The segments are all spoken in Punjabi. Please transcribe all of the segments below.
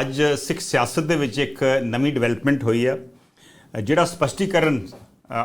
ਅੱਜ ਸਿੱਖ ਸਿਆਸਤ ਦੇ ਵਿੱਚ ਇੱਕ ਨਵੀਂ ਡਿਵੈਲਪਮੈਂਟ ਹੋਈ ਆ, ਜਿਹੜਾ ਸਪਸ਼ਟੀਕਰਨ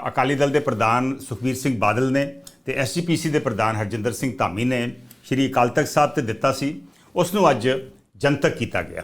ਅਕਾਲੀ ਦਲ ਦੇ ਪ੍ਰਧਾਨ ਸੁਖਬੀਰ ਸਿੰਘ ਬਾਦਲ ਨੇ ਤੇ ਐਸਜੀਪੀਸੀ ਦੇ ਪ੍ਰਧਾਨ ਹਰਜਿੰਦਰ ਸਿੰਘ ਧਾਮੀ ਨੇ ਸ਼੍ਰੀ ਅਕਾਲ ਤਖਤ ਸਾਹਿਬ ਤੇ ਦਿੱਤਾ ਸੀ। ਉਸ ਨੂੰ ਅੱਜ ਜਨਤਕ ਕੀਤਾ ਗਿਆ।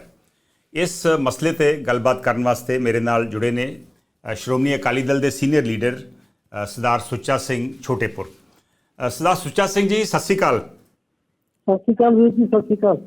ਇਸ ਮਸਲੇ ਤੇ ਗੱਲਬਾਤ ਕਰਨ ਵਾਸਤੇ ਮੇਰੇ ਨਾਲ ਜੁੜੇ ਨੇ ਸ਼੍ਰੋਮਣੀ ਅਕਾਲੀ ਦਲ ਦੇ ਸੀਨੀਅਰ ਲੀਡਰ ਸਰਦਾਰ ਸੁੱਚਾ ਸਿੰਘ ਛੋਟੇਪੁਰ। ਸਰਦਾਰ ਸੁੱਚਾ ਸਿੰਘ ਜੀ, ਸਤਿ ਸ਼੍ਰੀ ਅਕਾਲ। ਸਤਿ ਸ਼੍ਰੀ ਅਕਾਲ ਵੀਰ ਜੀ, ਸਤਿ ਸ਼੍ਰੀ ਅਕਾਲ।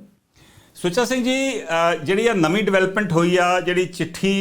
ਸੁੱਚਾ ਸਿੰਘ ਜੀ ਜਿਹੜੀ ਆ ਨਵੀਂ ਡਿਵੈਲਪਮੈਂਟ ਹੋਈ ਆ ਜਿਹੜੀ ਚਿੱਠੀ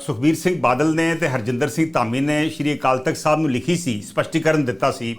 ਸੁਖਬੀਰ ਸਿੰਘ ਬਾਦਲ ਨੇ ਤੇ ਹਰਜਿੰਦਰ ਸਿੰਘ ਧਾਮੀ ਨੇ ਸ਼੍ਰੀ ਅਕਾਲ ਤਖਤ ਸਾਹਿਬ ਨੂੰ ਲਿਖੀ ਸੀ ਸਪਸ਼ਟੀਕਰਨ ਦਿੱਤਾ ਸੀ।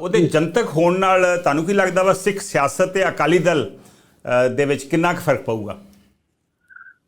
ਉਹਦੇ ਜਨਤਕ ਹੋਣ ਨਾਲ ਤੁਹਾਨੂੰ ਕੀ ਲੱਗਦਾ ਵਾ ਸਿੱਖ ਸਿਆਸਤ ਤੇ ਅਕਾਲੀ ਦਲ ਦੇ ਵਿੱਚ ਕਿੰਨਾ ਕੁ ਫ਼ਰਕ ਪਊਗਾ?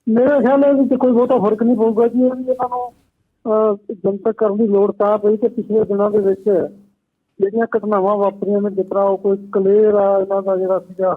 ਮੇਰਾ ਖਿਆਲ ਹੈ ਕਿ ਕੋਈ ਬਹੁਤਾ ਫ਼ਰਕ ਨਹੀਂ ਪਊਗਾ ਜੀ ਇਹਨਾਂ ਨੂੰ ਜਨਤਕ ਕਰਨ ਦੀ ਲੋੜ ਤਾਂ ਪਈ ਕਿ ਪਿਛਲੇ ਦਿਨਾਂ ਦੇ ਵਿੱਚ ਜਿਹੜੀਆਂ ਘਟਨਾਵਾਂ ਵਾਪਰੀਆਂ ਨੇ ਜਿਸ ਤਰ੍ਹਾਂ ਉਹ ਕੋਈ ਕਲੀਅਰ ਆ ਇਹਨਾਂ ਦਾ ਜਿਹੜਾ ਸੀਗਾ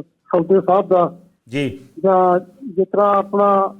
ਸੌਦੇ ਸਾਹਿਬ ਦਾ। ਜੀ। ਜਾਂ ਤਰ੍ਹਾਂ ਆਪਣਾ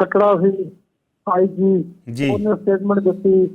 ਖਟੜਾ ਸੀ ਆਈਜੀ। ਉਹਨੇ ਸਟੇਟਮੈਂਟ ਦਿੱਤੀ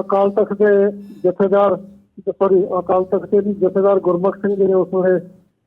ਅਕਾਲ ਤਖਤ ਦੇ ਜਥੇਦਾਰ ਸੌਰੀ ਅਕਾਲ ਤਖਤ ਦੇ ਜਥੇਦਾਰ ਗੁਰਮੁਖ ਸਿੰਘ ਜਿਹੜੇ ਉਸ ਵੇਲੇ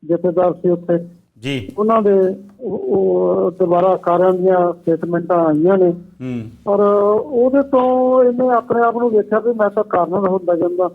ਜਥੇਦਾਰ ਸੀ ਉੱਥੇ। ਜੀ। ਉਹਨਾਂ ਦੇ ਉਹ- ਦੁਬਾਰਾ ਕਾਰਾਂ ਦੀਆਂ ਸਟੇਟਮੈਂਟਾਂ ਆਈਆਂ ਨੇ। ਹੂੰ। ਪਰ ਉਹਦੇ ਤੋਂ ਇਹਨੇ ਆਪਣੇ ਆਪ ਨੂੰ ਵੇਖਿਆ ਵੀ ਮੈਂ ਤਾਂ ਕਾਰਨ ਹੁੰਦਾ ਜਾਂਦਾ।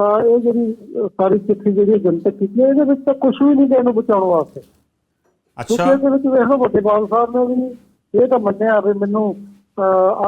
ਤਾਂ ਇਹ ਜਿਹੜੀ ਸਾਰੀ ਚਿੱਠੀ ਜਿਹੜੀ ਜਨਤਕ ਕੀਤੀ ਇਹਦੇ ਵਿੱਚ ਤਾਂ ਕੁਝ ਵੀ ਨਹੀਂ ਦੇ ਇਹਨੂੰ ਬਚਾਉਣ ਵਾਸਤੇ। ਕਿਉਂਕਿ ਅੱਛਾ ਇਹਦੇ ਵਿੱਚ ਵੇਖੋ ਵੱਡੇ ਬਾਲ ਸਾਹਿਬ ਨੇ ਵੀ ਇਹ ਤਾਂ ਮੰਨਿਆ ਵੀ ਮੈਨੂੰ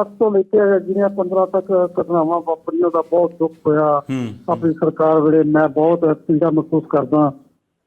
ਅੱਜ ਤੋਂ ਲੈ ਕੇ ਜਿਹੜੀਆਂ 15 ਤੱਕ ਘਟਨਾਵਾਂ ਵਾਪਰੀਆਂ ਦਾ ਬਹੁਤ ਦੁੱਖ ਹੋਇਆ। ਆਪਣੀ ਸਰਕਾਰ ਵੇਲੇ ਮੈਂ ਬਹੁਤ ਪੀੜਾ ਮਹਿਸੂਸ ਕਰਦਾ।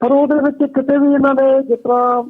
ਪਰ ਉਹਦੇ ਵਿੱਚ ਕਿਤੇ ਵੀ ਇਹਨਾਂ ਨੇ ਜਿਸ ਤਰ੍ਹਾਂ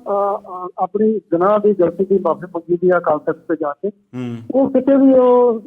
ਆਪਣੀ ਗੁਨਾਹ ਦੀ ਗਲਤੀ ਦੀ ਮਾਫੀ ਮੰਗੀ ਦੀ ਆ ਤਖਤ ਤੇ ਜਾ ਕੇ ਉਹ ਕਿਤੇ ਵੀ ਉਹ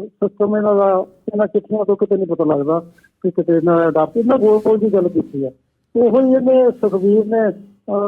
ਸਿਸਟਮ ਇਹਨਾਂ ਦਾ ਇਹਨਾਂ ਚਿੱਠੀਆਂ ਤੋਂ ਕਿਤੇ ਨਹੀਂ ਪਤਾ ਲੱਗਦਾ ਕਿ ਕਿਤੇ ਇਹਨਾਂ ਦਾ ਡਾਪ ਇਹਨਾਂ ਗੋਲ ਗੋਲ ਦੀ ਗੱਲ ਕੀਤੀ ਆ। ਉਹੋ ਹੀ ਇਹਨੇ ਸੁਖਬੀਰ ਨੇ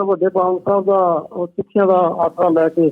ਵੱਡੇ ਬਾਲ ਸਾਹਿਬ ਦਾ ਉਹ ਚਿੱਠੀਆਂ ਦਾ ਆਸਰਾ ਲੈ ਕੇ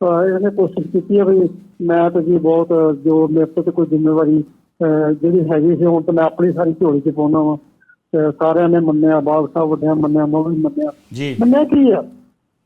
ਇਹਨੇ ਕੋਸ਼ਿਸ਼ ਕੀਤੀ ਹੈ ਵੀ ਮੈਂ ਤਾਂ ਜੀ ਬਹੁਤ ਜੋ ਮੇਰੇ ਤੇ ਕੋਈ ਜ਼ਿੰਮੇਵਾਰੀ ਜਿਹੜੀ ਹੈਗੀ ਸੀ ਹੁਣ ਤਾਂ ਮੈਂ ਆਪਣੀ ਸਾਰੀ ਝੋਲੀ 'ਚ ਪਾਉਣਾ ਵਾ। ਤੇ ਸਾਰਿਆਂ ਨੇ ਮੰਨਿਆ ਬਾਲ ਸਾਹਿਬ ਵੱਡਿਆਂ ਮੰਨਿਆ ਮੈਂ ਵੀ ਮੰਨਿਆ। ਜੀ। ਮੰਨਿਆ ਕੀ ਆ?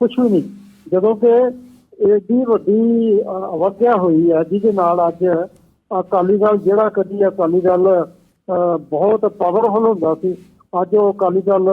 ਕੁਝ ਵੀ ਨਹੀਂ। ਜਦੋਂ ਕਿ ਏਡੀ ਵੱਡੀ ਅਵਗਿਆ ਹੋਈ ਹੈ ਜਿਹਦੇ ਨਾਲ ਅੱਜ ਅਕਾਲੀ ਦਲ ਜਿਹੜਾ ਕਦੀ ਅਕਾਲੀ ਦਲ ਬਹੁਤ ਪਾਵਰਫੁਲ ਹੁੰਦਾ ਸੀ ਅੱਜ ਉਹ ਅਕਾਲੀ ਦਲ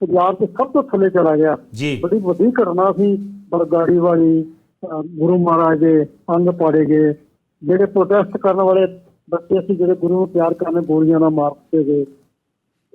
ਪੰਜਾਬ ਦੇ ਸਭ ਤੋਂ ਥੱਲੇ ਚਲਾ ਗਿਆ। ਬੜੀ ਵੱਡੀ ਘਟਨਾ ਸੀ ਬਰਗਾੜੀ ਵਾਲੀ ਗੁਰੂ ਮਹਾਰਾਜ ਦੇ ਅੰਗ ਪਾੜੇ ਗਏ। ਜਿਹੜੇ ਪ੍ਰੋਟੈਸਟ ਕਰਨ ਵਾਲੇ ਬੱਚੇ ਸੀ ਜਿਹੜੇ ਗੁਰੂ ਨੂੰ ਪਿਆਰ ਕਰਨ ਗੋਲੀਆਂ ਨਾਲ ਮਾਰ ਦਿੱਤੇ ਗਏ।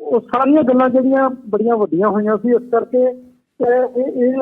ਉਹ ਸਾਰੀਆਂ ਗੱਲਾਂ ਜਿਹੜੀਆਂ ਬੜੀਆਂ ਵੱਡੀਆਂ ਹੋਈਆਂ ਸੀ, ਇਸ ਕਰਕੇ ਇਹ ਇਹ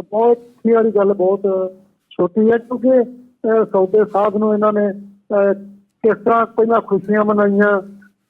ਬਹੁਤ ਹੀ ਵਾਲੀ ਗੱਲ ਬਹੁਤ ਛੋਟੀ ਹੈ, ਕਿਉਂਕਿ ਸੌਦੇ ਸਾਹਿਬ ਨੂੰ ਇਹਨਾਂ ਨੇ ਕਿਸ ਤਰ੍ਹਾਂ ਪਹਿਲਾਂ ਖੁਸ਼ੀਆਂ ਮਨਾਈਆਂ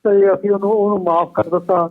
ਤੇ ਅਸੀਂ ਉਹਨੂੰ ਉਹਨੂੰ ਮਾਫ ਕਰ ਦਿੱਤਾ।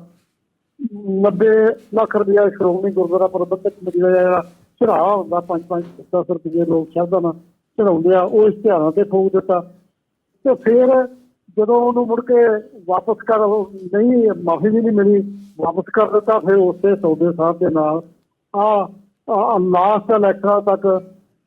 90 ਲੱਖ ਰੁਪਇਆ ਸ਼੍ਰੋਮਣੀ ਗੁਰਦੁਆਰਾ ਪ੍ਰਬੰਧਕ ਕਮੇਟੀ ਦਾ ਜਿਹੜਾ ਚੜਾਅ ਹੁੰਦਾ 5-5 10 ਰੁਪਏ ਲੋਕ ਸ਼ਰਧਾ ਨਾਲ ਚੜਾਉਂਦੇ ਆ, ਉਹ ਇਸ਼ਤਿਹਾਰਾਂ ਤੇ ਫੂਕ ਦਿੱਤਾ। ਤੇ ਫਿਰ ਜਦੋਂ ਉਹਨੂੰ ਮੁੜ ਕੇ ਵਾਪਸ ਕਰ ਨਹੀਂ ਮਾਫੀ ਵੀ ਨਹੀਂ ਮਿਲੀ ਵਾਪਸ ਕਰ ਦਿੱਤਾ ਫਿਰ ਉਸੇ ਸੌਦੇ ਸਾਹਿਬ ਦੇ ਨਾਲ ਆ ਲਾਸਟ ਇਲੈਕਸ਼ਨ ਤੱਕ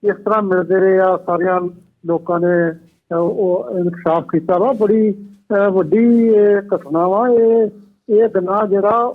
ਇਸ ਤਰ੍ਹਾਂ ਮਿਲਦੇ ਰਹੇ ਆ ਸਾਰਿਆਂ ਲੋਕਾਂ ਨੇ ਉਹ ਇਨਕਸ਼ਾਫ ਕੀਤਾ ਵਾ। ਬੜੀ ਵੱਡੀ ਘਟਨਾ ਵਾ। ਇਹ ਇਹ ਗੁਨਾਹ ਜਿਹੜਾ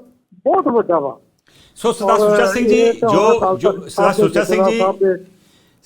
ਬਹੁਤ ਵੱਡਾ ਵਾ। ਸੋ ਔਰ ਸੁੱਚਾ ਸਿੰਘ ਜੀ ਜੋ ਅਕਾਲ ਜੋ ਤਖ਼ਤ ਸਰਦਾਰ ਸਾਹਿਬ ਦੇ ਸੁੱਚਾ ਸਿੰਘ ਜੀ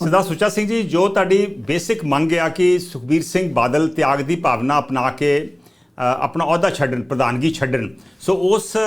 ਸਰਦਾਰ ਸੁੱਚਾ ਸਿੰਘ ਜੀ ਜੋ ਤੁਹਾਡੀ ਬੇਸਿਕ ਮੰਗ ਆ ਕਿ ਸੁਖਬੀਰ ਸਿੰਘ ਬਾਦਲ ਤਿਆਗ ਦੀ ਭਾਵਨਾ ਅਪਣਾ ਕੇ ਆਪਣਾ ਅਹੁਦਾ ਛੱਡਣ ਪ੍ਰਧਾਨਗੀ ਛੱਡਣ ਸੋ ਉਸ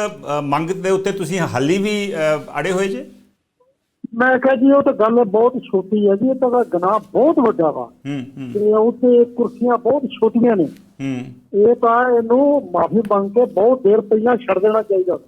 ਮੰਗ ਦੇ ਉੱਤੇ ਤੁਸੀਂ ਹਾਲੀ ਵੀ ਅੜੇ ਹੋਏ ਜੇ? ਮੈਂ ਕਿਹਾ ਜੀ ਉਹ ਤਾਂ ਗੱਲ ਬਹੁਤ ਛੋਟੀ ਹੈ ਜੀ ਇਹ ਤਾਂ ਗੁਨਾਹ ਬਹੁਤ ਵੱਡਾ ਵਾ। ਹੂੰ ਹੂੰ। ਤੇ ਉੱਥੇ ਕੁਰਸੀਆਂ ਬਹੁਤ ਛੋਟੀਆਂ ਨੇ। ਹੂੰ। ਇਹ ਤਾਂ ਇਹਨੂੰ ਮਾਫੀ ਮੰਗ ਕੇ ਬਹੁਤ ਦੇਰ ਪਹਿਲਾਂ ਛੱਡ ਦੇਣਾ ਚਾਹੀਦਾ।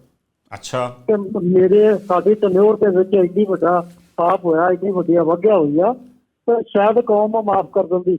ਅੱਛਾ। ਤੇ ਮੇਰੇ ਸਾਡੀ ਟਨਿਓਰ ਦੇ ਵਿੱਚ ਐਡੀ ਵੱਡਾ ਪਾਪ ਹੋਇਆ ਐਡੀ ਵੱਡੀ ਵਗਿਆ ਹੋਈ ਆ ਤੇ ਸ਼ਾਇਦ ਕੌਮ ਮਾਫ ਕਰ ਦਿੰਦੀ।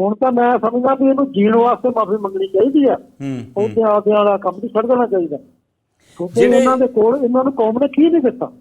ਹੁਣ ਤਾਂ ਮੈਂ ਸਮਝਦਾ ਵੀ ਇਹਨੂੰ ਜੀਣ ਵਾਸਤੇ ਮਾਫੀ ਮੰਗਣੀ ਚਾਹੀਦੀ ਆ। ਹੂੰ ਉਹਦੇ ਆਪਦੇ ਵਾਲਾ ਕੰਮ ਨਹੀਂ ਛੱਡ ਦੇਣਾ ਚਾਹੀਦਾ। ਕਿਉਂਕਿ ਜਿਹੜੇ- ਇਹਨਾਂ ਦੇ ਕੋਲ ਇਹਨਾਂ ਨੂੰ ਕੌਮ ਨੇ ਕੀ ਨਹੀਂ ਦਿੱਤਾ?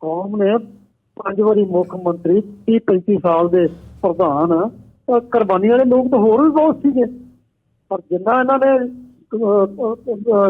ਕੌਮ ਨੇ ਪੰਜ ਵਾਰੀ ਮੁੱਖ ਮੰਤਰੀ 30 35 ਸਾਲ ਦੇ ਪ੍ਰਧਾਨ ਕੁਰਬਾਨੀ ਵਾਲੇ ਲੋਕ ਤਾਂ ਹੋਰ ਵੀ ਬਹੁਤ ਸੀਗੇ। ਪਰ ਜਿੰਨਾ ਇਹਨਾਂ ਨੇ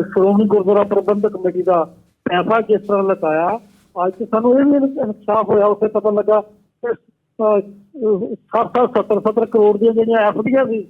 ਸ਼੍ਰੋਮਣੀ ਗੁਰਦੁਆਰਾ ਪ੍ਰਬੰਧਕ ਕਮੇਟੀ ਦਾ ਪੈਸਾ ਕਿਸ ਤਰ੍ਹਾਂ ਲਗਾਇਆ ਅੱਜ ਸਾਨੂੰ ਇਹ ਵੀ ਇਨਸਾਫ ਹੋਇਆ ਉੱਥੇ ਪਤਾ ਲੱਗਾ ਕਿ 60 70 70 ਕਰੋੜ ਦੀਆਂ ਜਿਹੜੀਆਂ ਐਫਡੀਆਂ ਸੀ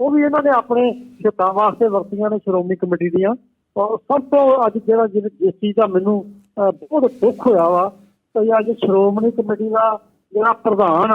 ਉਹ ਵੀ ਇਹਨਾਂ ਨੇ ਆਪਣੇ ਹਿੱਤਾਂ ਵਾਸਤੇ ਵਰਤੀਆਂ ਨੇ ਸ਼੍ਰੋਮਣੀ ਕਮੇਟੀ ਦੀਆਂ। ਔਰ ਸਭ ਤੋਂ ਅੱਜ ਜਿਹੜਾ ਜਿਸ ਚੀਜ਼ ਦਾ ਮੈਨੂੰ ਬਹੁਤ ਦੁੱਖ ਹੋਇਆ ਵਾ ਕਿ ਅੱਜ ਸ਼੍ਰੋਮਣੀ ਕਮੇਟੀ ਦਾ ਜਿਹੜਾ ਪ੍ਰਧਾਨ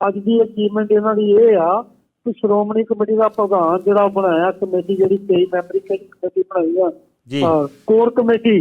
ਅੱਜ ਦੀ ਅਚੀਵਮੈਂਟ ਇਹਨਾਂ ਦੀ ਇਹ ਆ ਕਿ ਸ਼੍ਰੋਮਣੀ ਕਮੇਟੀ ਦਾ ਪ੍ਰਧਾਨ ਜਿਹੜਾ ਬਣਾਇਆ ਕਮੇਟੀ ਜਿਹੜੀ 23 ਮੈਂਬਰੀ ਕਮੇਟੀ ਬਣਾਈ ਆ ਜੀ। ਕੋਰ ਕਮੇਟੀ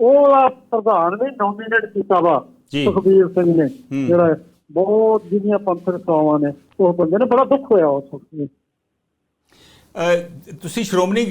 ਉਹਦਾ ਪ੍ਰਧਾਨ ਵੀ ਨੋਮੀਨੇਟ ਕੀਤਾ ਵਾ। ਸੁਖਬੀਰ ਸਿੰਘ ਨੇ ਹੂੰ। ਜਿਹੜਾ ਹੈ, ਬਹੁਤ ਜਿਹੜੀਆਂ ਪੰਥਕ ਸੇਵਾਵਾਂ ਨੇ ਉਹ ਬੰਦੇ ਨੇ ਬੜਾ ਦੁੱਖ ਹੋਇਆ ਉਸ ਵਕਤ ਤੁਸੀਂ ਸ਼੍ਰੋਮਣੀ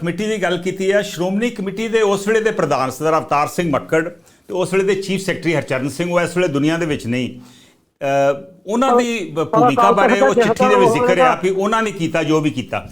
ਕਮੇਟੀ ਦੀ ਗੱਲ ਕੀਤੀ ਹੈ ਸ਼੍ਰੋਮਣੀ ਕਮੇਟੀ ਦੇ ਉਸ ਵੇਲੇ ਦੇ ਪ੍ਰਧਾਨ ਸਰਦਾਰ ਅਵਤਾਰ ਸਿੰਘ ਮੱਕੜ ਤੇ ਉਸ ਵੇਲੇ ਦੇ ਚੀਫ ਸੈਕਟਰੀ ਹਰਚਰਨ ਸਿੰਘ ਉਹ ਇਸ ਵੇਲੇ ਦੁਨੀਆ ਦੇ ਵਿੱਚ ਨਹੀਂ। ਉਹਨਾਂ ਦੀ ਭੂਮਿਕਾ ਬਾਰੇ ਉਹ ਦਾ ਚਿੱਠੀ ਦੇ ਵਿੱਚ ਜ਼ਿਕਰ ਜਿਹੜਾ ਵੀ ਉਹਨਾਂ ਨੇ ਕੀਤਾ ਜੋ ਵੀ ਕੀਤਾ।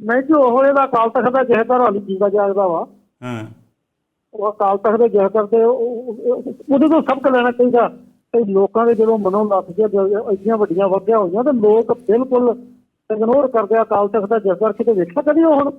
ਨਹੀਂ ਜੀ ਉਹ ਇਹਦਾ ਅਕਾਲ ਤਖਤ ਦਾ ਜਹਦਰ ਹਾਲੀ ਜੀਵਾ ਜਾਗਦਾ ਵਾ। ਹਾਂ। ਉਹ ਅਕਾਲ ਤਖਤ ਦੇ ਉਹ- ਉਹ- ਉਹਦੇ ਤੋਂ ਸਬਕ ਲੈਣਾ ਚਾਹੀਦਾ। ਤੇ ਲੋਕਾਂ ਦੇ ਜਦੋਂ ਮਨੋਂ ਲੱਥ ਗਿਆ ਇੰਨੀਆਂ ਵੱਡੀਆਂ ਵਾਕਿਆ ਹੋਈਆਂ ਤੇ ਲੋਕ ਬਿਲਕੁਲ ਇਗਨੋਰ ਕਰਦੇ ਆ ਅਕਾਲ ਤਖਤ ਦਾ ਜਹਦਰ ਕਿਤੇ ਵੇਖਿਆ ਕਦੀ ਹੁਣ?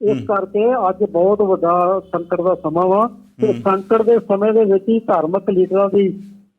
ਇਸ ਕਰਕੇ ਅੱਜ ਬਹੁਤ ਵੱਡਾ ਸੰਕਟ ਦਾ ਸਮਾਂ ਵਾ। ਤੇ ਸੰਕਟ ਦੇ ਸਮੇਂ ਦੇ ਵਿੱਚ ਹੀ ਧਾਰਮਿਕ ਲੀਡਰਾਂ ਦੀ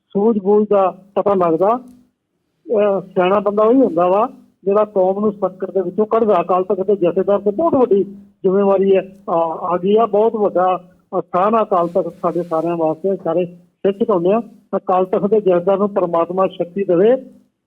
ਸੂਝ-ਬੂਝ ਦਾ ਪਤਾ ਲੱਗਦਾ। ਸਿਆਣਾ ਬੰਦਾ ਉਹੀ ਹੁੰਦਾ ਵਾ ਜਿਹੜਾ ਕੌਮ ਨੂੰ ਸੰਕਟ ਦੇ ਵਿੱਚੋਂ ਕੱਢਦਾ। ਅਕਾਲ ਤਖਤ ਦੇ ਜਥੇਦਾਰ ਤੇ ਬਹੁਤ ਵੱਡੀ ਜ਼ਿੰਮੇਵਾਰੀ ਹੈ ਆ ਗਈ ਆ। ਬਹੁਤ ਵੱਡਾ ਸਥਾਨ ਆ ਅਕਾਲ ਤਖਤ ਸਾਡੇ ਸਾਰਿਆਂ ਵਾਸਤੇ। ਸਾਰੇ ਸਿਰ ਝੁਕਾਉਂਦੇ ਆ। ਅਕਾਲ ਤਖਤ ਦੇ ਜਥੇਦਾਰ ਨੂੰ ਪਰਮਾਤਮਾ ਸ਼ਕਤੀ ਦੇਵੇ।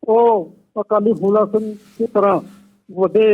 ਉਹ ਅਕਾਲੀ ਫੂਲਾ ਸਿੰਘ ਦੀ ਤਰ੍ਹਾਂ ਵੱਡੇ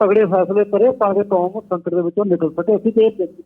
ਤਗੜੇ ਫੈਸਲੇ ਕਰੇ ਤਾਂ ਕਿ ਕੌਮ ਸੰਕਟ ਦੇ ਵਿੱਚੋਂ ਨਿਕਲ ਸਕੇ। ਅਸੀਂ ਤੇ ਇਹ ਬੇਨਤੀ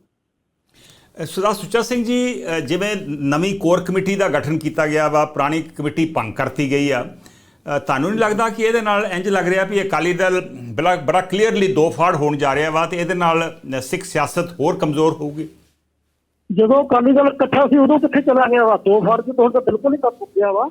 ਸੁੱਚਾ ਸਿੰਘ ਜੀ ਜਿਵੇਂ ਨਵੀਂ ਕੋਰ ਕਮੇਟੀ ਦਾ ਗਠਨ ਕੀਤਾ ਗਿਆ ਵਾ, ਪੁਰਾਣੀ ਕਮੇਟੀ ਭੰਗ ਕਰਤੀ ਗਈ ਆ ਤੁਹਾਨੂੰ ਨਹੀਂ ਲੱਗਦਾ ਕਿ ਇਹਦੇ ਨਾਲ ਇੰਜ ਲੱਗ ਰਿਹਾ ਵੀ ਅਕਾਲੀ ਦਲ ਬੜਾ ਕਲੀਅਰਲੀ ਦੋ ਫਾੜ ਹੋਣ ਜਾ ਰਿਹਾ ਵਾ ਤੇ ਇਹਦੇ ਨਾਲ ਸਿੱਖ ਸਿਆਸਤ ਹੋਰ ਕਮਜ਼ੋਰ ਹੋਊਗੀ? ਜਦੋਂ ਅਕਾਲੀ ਦਲ ਇਕੱਠਾ ਸੀ ਉਦੋਂ ਕਿੱਥੇ ਚਲਾ ਗਿਆ ਵਾ? ਦੋ ਤੋਂ ਹੁਣ ਤਾਂ ਬਿਲਕੁਲ ਹੀ ਕੰਮ ਗਿਆ ਵਾ।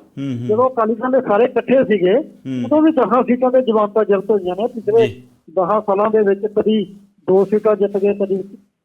ਜਦੋਂ ਅਕਾਲੀ ਦਲ ਦੇ ਸਾਰੇ ਇਕੱਠੇ ਸੀਗੇ ਉਦੋਂ ਵੀ ਦਸਾਂ ਸੀਟਾਂ ਦੇ ਜਵਾਬਾਂ ਜਿੱਤ ਹੋਈਆਂ ਨੇ ਪਿਛਲੇ ਜੀ। 10 ਸਾਲਾਂ ਦੇ ਵਿੱਚ ਕਦੀ ਦੋ ਸੀਟਾਂ ਜਿੱਤ ਗਏ ਕਦੀ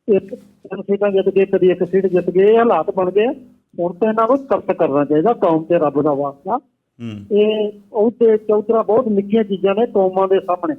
ਇੱਕ ਤਿੰਨ ਸੀਟਾਂ ਜਿੱਤ ਗਏ ਕਦੀ ਇੱਕ ਸੀਟ ਜਿੱਤ ਗਏ ਇਹ ਹਾਲਾਤ ਬਣ ਗਏ। ਹੁਣ ਤਾਂ ਇਹਨਾਂ ਨੂੰ ਕਰਤ ਕਰਨਾ ਚਾਹੀਦਾ ਕੌਮ ਤੇ ਰੱਬ ਦਾ ਵਾਸਤਾ। ਇਹ ਉਹ ਤੇ ਚੌਧਰਾ ਬਹੁਤ ਨਿੱਕੀਆਂ ਚੀਜ਼ਾਂ ਨੇ ਕੌਮਾਂ ਦੇ ਸਾਹਮਣੇ।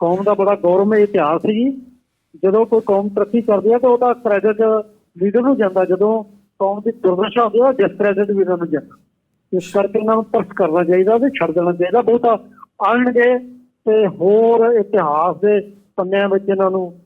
ਕੌਮ ਦਾ ਬੜਾ ਗੌਰਵਮਈ ਇਤਿਹਾਸ ਸੀ ਜਦੋਂ ਕੋਈ ਕੌਮ ਤਰੱਕੀ ਕਰਦੀ ਹੈ ਤਾਂ ਉਹਦਾ ਕ੍ਰੈਡਿਟ ਲੀਡਰ ਨੂੰ ਜਾਂਦਾ। ਜਦੋਂ ਕੌਮ ਦੀ ਦੁਰਦਸ਼ਾ ਹੁੰਦੀ ਹੈ ਡਿਸਕ੍ਰੈਡਿਟ ਲੀਡਰ ਨੂੰ ਜਾਂਦਾ। ਇਸ ਕਰਕੇ ਇਹਨਾਂ ਨੂੰ ਤਰਸ ਕਰਨਾ ਚਾਹੀਦਾ ਤੇ ਛੱਡ ਦੇਣਾ ਚਾਹੀਦਾ। ਬਹੁਤਾ ਆਣਗੇ ਤੇ ਹੋਰ ਇਤਿਹਾਸ ਦੇ ਪੰਨਿਆਂ ਵਿੱਚ ਇਹਨਾਂ ਨੂੰ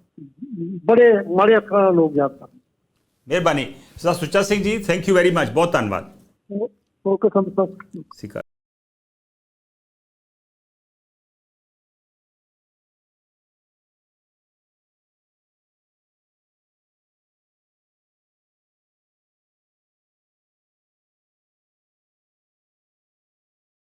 ਬੜੇ ਮਾੜੇ ਅੱਖਰਾਂ ਨਾਲ ਲੋਕ ਯਾਦ ਕਰਨ ਮਿਹਰਬਾਨੀ। ਸਰਦਾਰ ਸੁੱਚਾ ਸਿੰਘ ਜੀ ਥੈਂਕ ਯੂ ਵੈਰੀ ਮਚ ਬਹੁਤ ਧੰਨਵਾਦ। ਓਕੇ ਸੰਤ